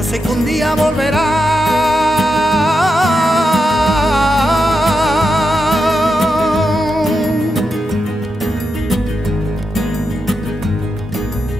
Yo sé que un día volverá.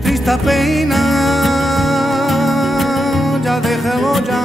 Triste pena, ya déjalo ya.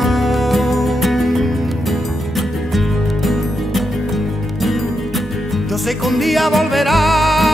Yo sé que un día volverá.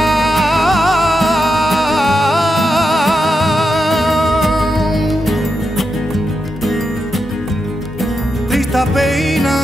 Triste pena,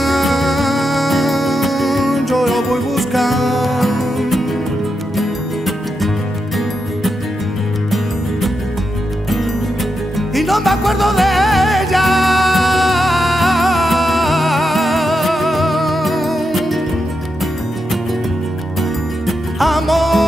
yo lo voy a buscar. Y no me acuerdo de ella. Amor,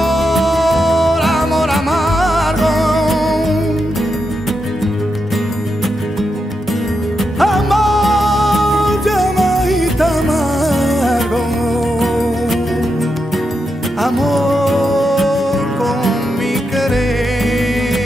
Amor con mi querer.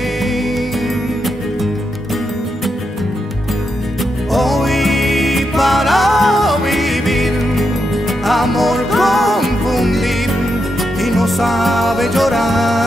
Hoy para vivir, amor confundir y no sabe llorar.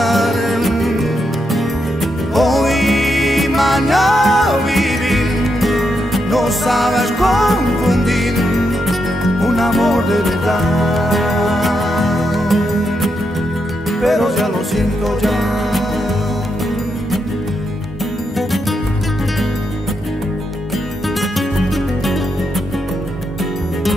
Siento ya.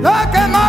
Look at my